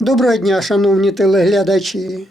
Доброго дня, шановні телеглядачі.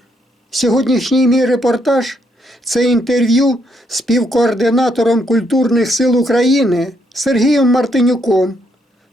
Сьогоднішній мій репортаж це інтерв'ю з співкоординатором культурних сил України Сергієм Мартинюком,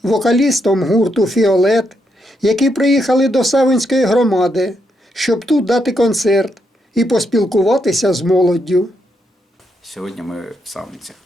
вокалістом гурту Фіолет, які приїхали до Савинської громади, щоб тут дати концерт і поспілкуватися з молоддю. Сьогодні ми в Савинцях.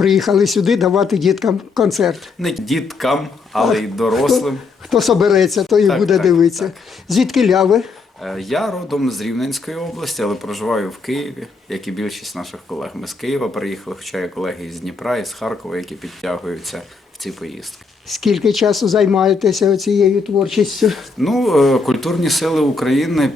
Приїхали сюди давати діткам концерт. Не діткам, але й дорослим. Хто, хто собереться, той і Так, буде так, дивитися. так. Звідки ляви? Е, Я родом з Рівненської області, але проживаю в Києві, як і більшість наших колег. Ми з Києва приїхали, хоча є колеги із Дніпра, із Харкова, які підтягуються в ці поїздки. Скільки часу займаєтеся цією творчістю? Ну, е, культурні сили України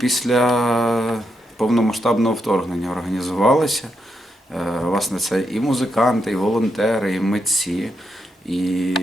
після повномасштабного вторгнення організувалися. Е, Власне, це і музиканти, і волонтери, і митці. І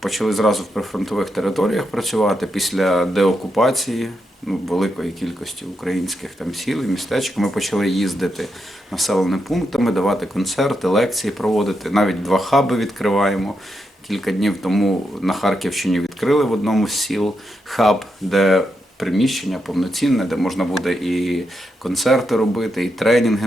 почали зразу в прифронтових територіях працювати після деокупації ну, великої кількості українських там сіл і містечок. Ми почали їздити населеними пунктами, давати концерти, лекції проводити. Навіть два хаби відкриваємо. Кілька днів тому на Харківщині відкрили в одному з сіл хаб, де приміщення повноцінне, де можна буде і концерти робити, і тренінги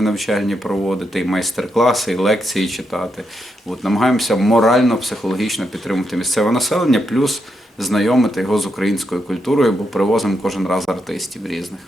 навчальні проводити, і майстер-класи, і лекції читати. От намагаємося морально, психологічно підтримати місцеве населення, плюс знайомити його з українською культурою, бо привозимо кожен раз артистів різних.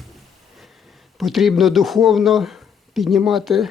Потрібно духовно піднімати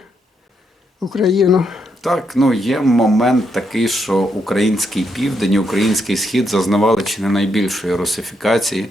Україну. Так, ну є момент такий, що український південь і український схід зазнавали чи не найбільшої русифікації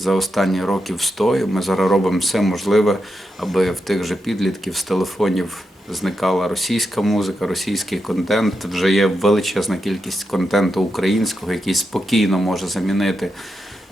за останні років стою. Ми зараз робимо все можливе, аби в тих же підлітків з телефонів зникала російська музика, російський контент. Вже є величезна кількість контенту українського, який спокійно може замінити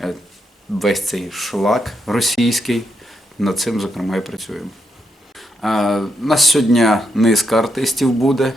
е, весь цей шлак російський. Над цим, зокрема, і працюємо. Е, нас сьогодні низка артистів буде,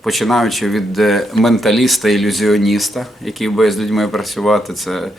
починаючи від е, менталіста, ілюзіоніста, який буде з людьми працювати. Це,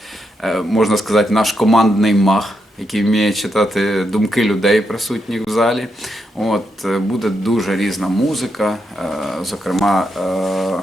можна сказати, наш командний маг, який вміє читати думки людей, присутніх в залі. От, е, буде дуже різна музика. е, Зокрема, е,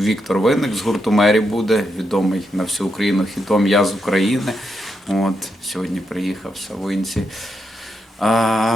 Віктор Винник з гурту Мері буде, відомий на всю Україну хітом Я з України. От, сьогодні приїхав в Савинці.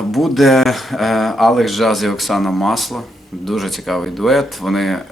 Буде е, Алекс Джаз і Оксана Масло. Дуже цікавий дует. Вони е,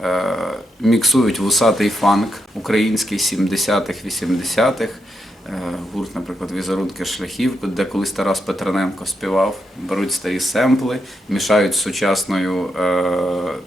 міксують вусатий фанк український 70-х, 80-х. Е, Гурт, наприклад, візерунки шляхів, де колись Тарас Петрененко співав, беруть старі семпли, мішають з сучасною е,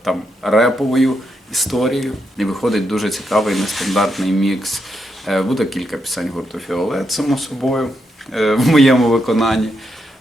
там реповою історією, і виходить дуже цікавий нестандартний мікс. Е, Буде кілька пісень гурту Фіолет, само собою, е, в моєму виконанні.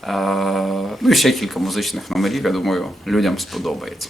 Е, Ну і ще кілька музичних номерів, я думаю, людям сподобається.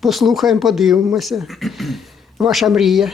Послухаємо, подивимося. Ваша мрія.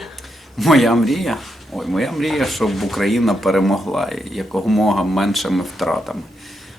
Моя мрія. Ой, моя мрія, щоб Україна перемогла якомога меншими втратами.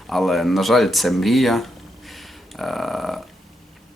Але, на жаль, це мрія, е,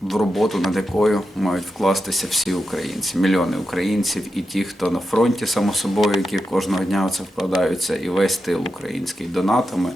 в роботу над якою мають вкластися всі українці, мільйони українців, і ті, хто на фронті, само собою, які кожного дня це вкладаються, і весь тил український донатами,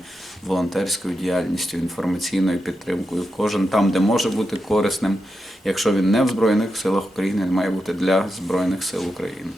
волонтерською діяльністю, інформаційною підтримкою. Кожен там, де може бути корисним. Якщо він не в Збройних силах України, він має бути для Збройних сил України.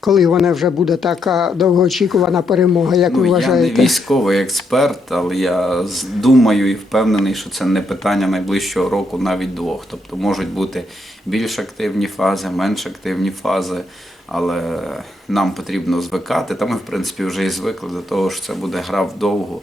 Коли вона вже буде така довгоочікувана перемога, як ви Ну, я не військовий експерт, але я думаю і впевнений, що це не питання найближчого року, навіть двох. Тобто можуть бути більш активні фази, менш активні фази, але нам потрібно звикати. Та ми, в принципі, вже і звикли до того, що це буде гра вдовгу,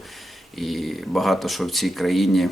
і багато що в цій країні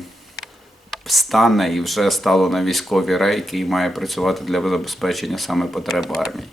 стане і вже стало на військові рейки і має працювати для забезпечення саме потреб армії.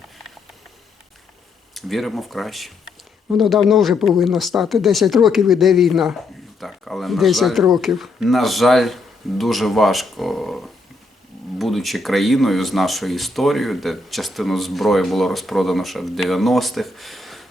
Віримо в краще. Воно давно вже повинно стати. 10 років іде війна. Так, але на 10 жаль, років. на жаль, дуже важко, будучи країною з нашою історією, де частину зброї було розпродано ще в 90-х,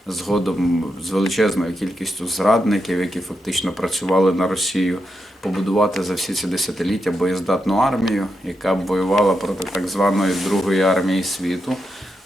згодом з величезною кількістю зрадників, які фактично працювали на Росію, побудувати за всі ці десятиліття боєздатну армію, яка б воювала проти так званої Другої армії світу.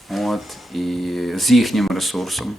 От, і з їхнім ресурсом,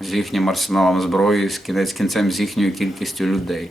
з їхнім арсеналом зброї, з кінець кінцем з їхньою кількістю людей,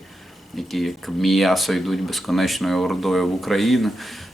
які як м'ясо йдуть безконечною ордою в Україну.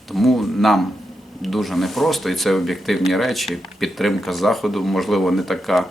Тому нам дуже непросто, і це об'єктивні речі. Підтримка заходу, можливо, не така,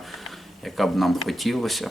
яка б нам хотілося.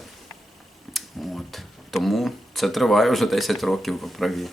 От. Тому це триває вже 10 років ви праві.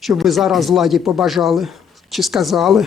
Щоб ви зараз владі побажали чи сказали?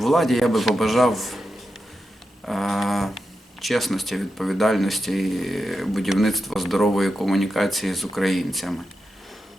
Владі я би побажав е, чесності, відповідальності будівництва здорової комунікації з українцями.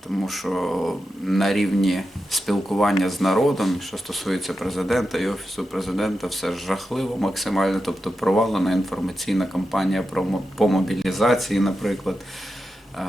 Тому що на рівні спілкування з народом, що стосується президента і офісу президента, все жахливо максимально, тобто провалена інформаційна кампанія про по мобілізації, наприклад. Е,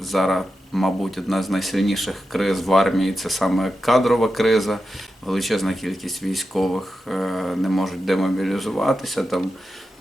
Зараз, мабуть, одна з найсильніших криз в армії це саме кадрова криза. Величезна кількість військових е, не можуть демобілізуватися. Там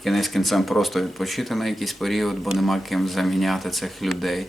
кінець кінцем просто відпочити на якийсь період, бо нема ким заміняти цих людей.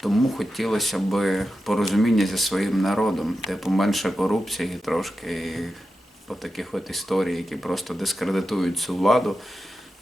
Тому хотілося б порозуміння зі своїм народом, типу менше корупції трошки і по таких от історій, які просто дискредитують цю владу.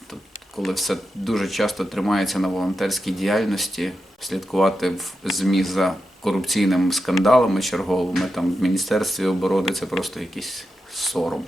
Тут, коли все дуже часто тримається на волонтерській діяльності, слідкувати в ЗМІ за корупційними скандалами черговими, там в Міністерстві оборони це просто якийсь сором.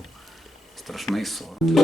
Страшний сором.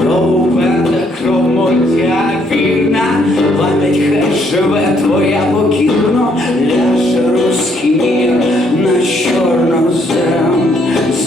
Кров веде, кров моя вільна, пам'ять хай живе твоя покірно, ляже руський на чорнозем,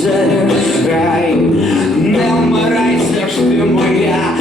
заряджай, не вмирай завжди моя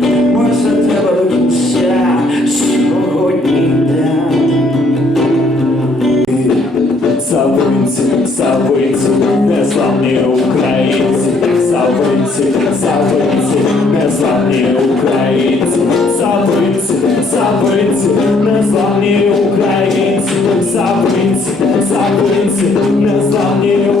Савинці, незламні українці, Савинці, Савинці, незламні українці, Савинці, Савинці, незламні українці, Савинці, Савинці, незламні українці.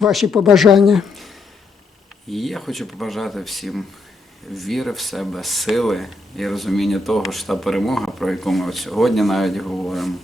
Ваші побажання. Я хочу побажати всім віри в себе, сили і розуміння того, що та перемога, про яку ми сьогодні навіть говоримо,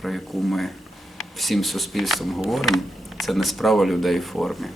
про яку ми всім суспільством говоримо, це не справа людей в формі.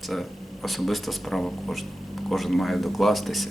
Це особиста справа кожного. Кожен має докластися.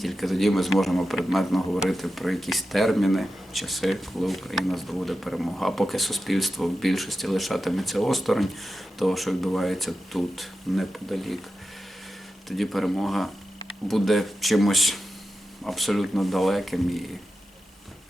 Тільки тоді ми зможемо предметно говорити про якісь терміни, часи, коли Україна здобуде перемогу. А поки суспільство в більшості лишатиметься осторонь того, що відбувається тут, неподалік, тоді перемога буде чимось абсолютно далеким і,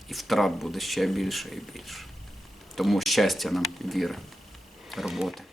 і втрат буде ще більше і більше. Тому щастя нам, віри, роботи.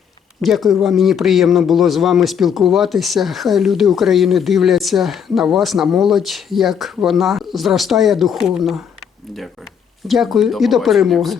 Дякую вам. Мені приємно було з вами спілкуватися. Хай люди України дивляться на вас, на молодь, як вона зростає духовно. Дякую. Дякую і до перемоги.